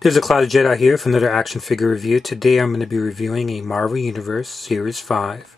There's a Closet Jedi here for another action figure review. Today I'm going to be reviewing a Marvel Universe Series 5,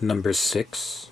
number 6,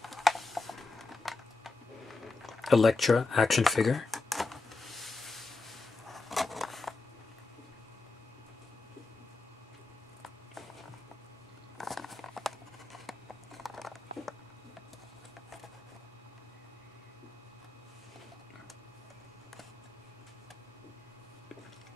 Elektra action figure.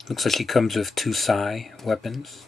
Looks like she comes with two sai weapons.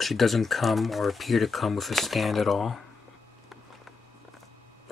She doesn't come or appear to come with a stand at all.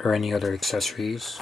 Or any other accessories.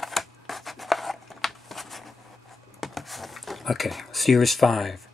Okay, Series 5.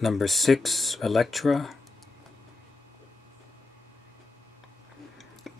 Number 6, Elektra.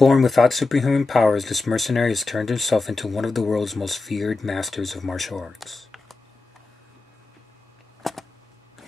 Born without superhuman powers, this mercenary has turned himself into one of the world's most feared masters of martial arts.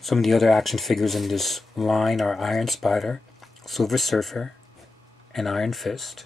Some of the other action figures in this line are Iron Spider, Silver Surfer, and Iron Fist.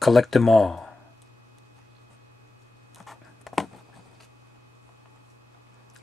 Collect them all.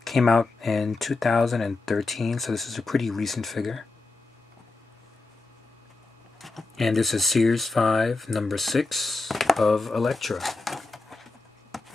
Came out in 2013, so this is a pretty recent figure. And this is Series 5, number 6 of Elektra.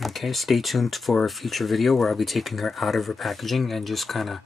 Okay, stay tuned for a future video where I'll be taking her out of her packaging and just kind of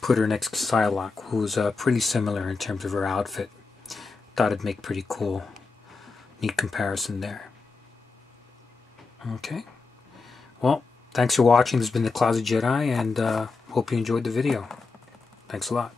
put her next to Psylocke, who's uh, pretty similar in terms of her outfit. Thought it'd make pretty cool, neat comparison there. Okay, well, thanks for watching. This has been the Closet Jedi, and uh, hope you enjoyed the video. Thanks a lot.